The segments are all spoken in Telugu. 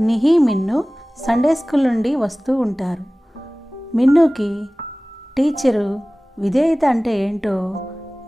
నిహి మిన్ను సండే స్కూల్ నుండి వస్తూ ఉంటారు. మిన్నుకి టీచరు విధేయత అంటే ఏంటో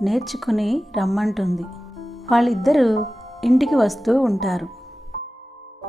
నేర్చుకుని రమ్మంటుంది. వాళ్ళిద్దరూ ఇంటికి వస్తూ ఉంటారు.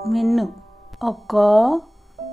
మిన్ను ఒక్క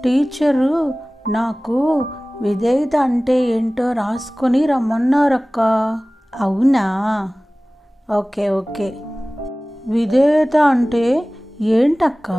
టీచరు నాకు విధేయత అంటే ఏంటో రాసుకొని రమ్మన్నారక్క. అవునా? Okay okay. విధేయత అంటే ఏంటక్క?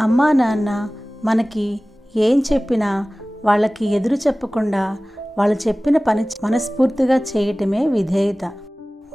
అమ్మా నాన్న మనకి ఏం చెప్పినా వాళ్ళకి ఎదురు చెప్పకుండా వాళ్ళు చెప్పిన పని మనస్ఫూర్తిగా చేయటమే విధేయత.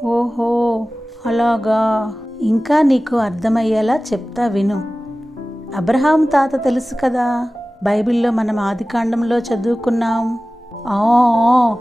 ఓహో అలాగా. ఇంకా నీకు అర్థమయ్యేలా చెప్తా విను. అబ్రహాం తాత తెలుసు కదా? బైబిల్లో మనం ఆదికాండంలో చదువుకున్నాం. ఆ,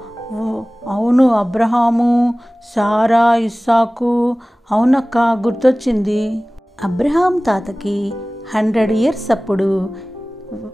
అవును అబ్రహాము సారా ఇస్సాకు. అవునక్క గుర్తొచ్చింది. అబ్రహాం తాతకి హండ్రెడ్ ఇయర్స్ అప్పుడు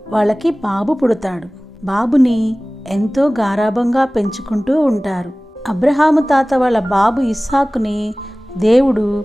వాళ్ళకి బాబు పుడతాడు. బాబుని ఎంతో గారాభంగా పెంచుకుంటూ ఉంటారు. అబ్రహాము తాత వాళ్ళ బాబు ఇస్సాకుని దేవుడు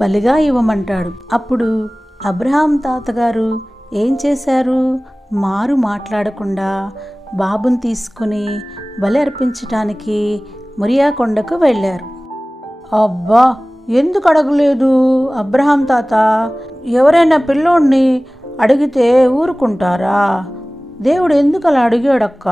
బలిగా ఇవ్వమంటాడు. అప్పుడు అబ్రహాం తాతగారు ఏం చేశారు? మారు మాట్లాడకుండా బాబుని తీసుకుని బలి అర్పించటానికి మురియా కొండకు వెళ్ళారు. అబ్బా ఎందుకు అడగలేదు? అబ్రహాం తాత ఎవరైనా పిల్లోడిని అడిగితే ఊరుకుంటారా? దేవుడు ఎందుకు అలా అడిగాడక్క?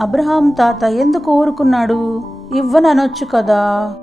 అబ్రహాం తాత ఎందుకు ఊరుకున్నాడు? ఇవ్వననొచ్చు కదా?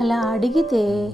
అలా అడిగితే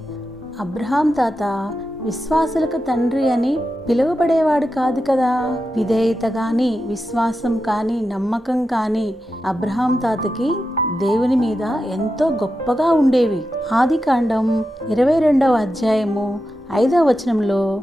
అబ్రహాం తాత విశ్వాసులకు తండ్రి అని పిలువబడేవాడు కాదు కదా. విధేయత కానీ విశ్వాసం కానీ నమ్మకం కానీ అబ్రహాం తాతకి దేవుని మీద ఎంతో గొప్పగా ఉండేవి. ఆది కాండం ఇరవై రెండవ అధ్యాయము ఐదవ వచనంలో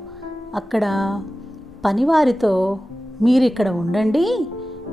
అక్కడ పనివారితో మీరు ఇక్కడ ఉండండి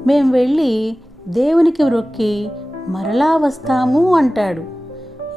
మేము వెళ్ళి దేవునికి రొక్కి మరలా వస్తాము అంటాడు.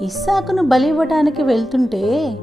ఇస్సాకును బలి ఇవ్వటానికి వెళ్తుంటే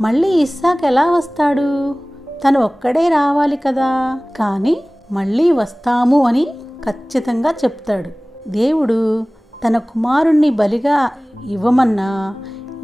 మళ్ళీ ఇస్సాక్ ఎలా వస్తాడు? తను ఒక్కడే రావాలి కదా. కానీ మళ్ళీ వస్తాము అని ఖచ్చితంగా చెప్తాడు. దేవుడు తన కుమారుణ్ణి బలిగా ఇవ్వమన్నా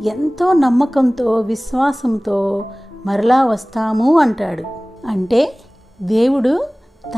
ఎంతో నమ్మకంతో విశ్వాసంతో మరలా వస్తాము అంటాడు. అంటే దేవుడు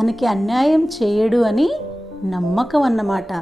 తనకి అన్యాయం చేయడు అని నమ్మకం అన్నమాట.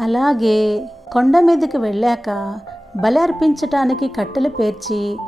అలాగే కొండ మీదకి వెళ్ళాక బలి అర్పించటానికి కట్టెలు పేర్చి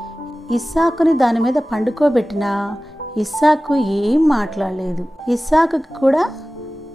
ఇస్సాకుని దాని మీద పండుకోబెట్టిన ఇస్సాకు ఏం మాట్లాడలేదు. ఇస్సాకు కూడా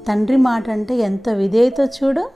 తండ్రి మాట అంటే ఎంత విధేయత చూడు?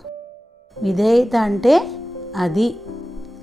విధేయత అంటే అది.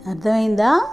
అర్థమైందా?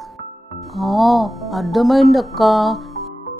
ఆ, అర్థమైందక్క.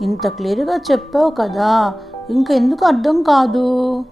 ఇంత క్లియర్గా చెప్పావు కదా ఇంకెందుకు అర్థం కాదు?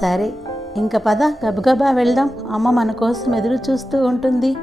సరే ఇంక పద గబగబా వెళ్దాం. అమ్మ మన కోసం ఎదురు చూస్తూ ఉంటుంది.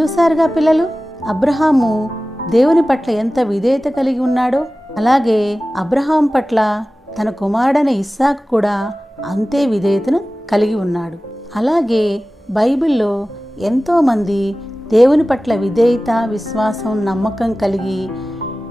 చూశారుగా పిల్లలు? అబ్రహాము దేవుని పట్ల ఎంత విధేయత కలిగి ఉన్నాడో అలాగే అబ్రహాం పట్ల తన కుమారుడైన ఇస్సాకు కూడా అంతే విధేయతను కలిగి ఉన్నాడు. అలాగే బైబిల్లో ఎంతోమంది దేవుని పట్ల విధేయత విశ్వాసం నమ్మకం కలిగి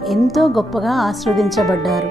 ఎంతో గొప్పగా ఆస్వాదించబడ్డారు.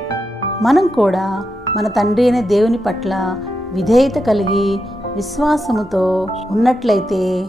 మనం కూడా మన తండ్రి అయిన దేవుని పట్ల విధేయత కలిగి విశ్వాసముతో ఉన్నట్లయితే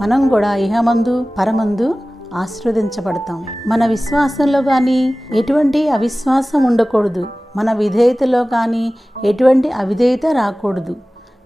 మనం కూడా ఇహమందు పరమందు ఆశీర్వదించబడతాం. మన విశ్వాసంలో కానీ ఎటువంటి అవిశ్వాసం ఉండకూడదు. మన విధేయతలో కానీ ఎటువంటి అవిధేయత రాకూడదు.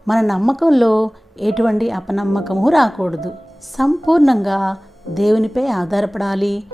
మన నమ్మకంలో ఎటువంటి అపనమ్మకము రాకూడదు. సంపూర్ణంగా దేవునిపై ఆధారపడాలి.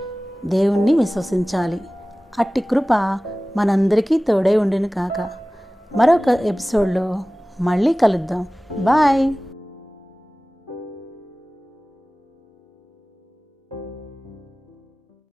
దేవుణ్ణి విశ్వసించాలి. అట్టి కృప మనందరికీ తోడై ఉండిన కాక. మరొక ఎపిసోడ్లో మళ్ళీ కలుద్దాం. బాయ్!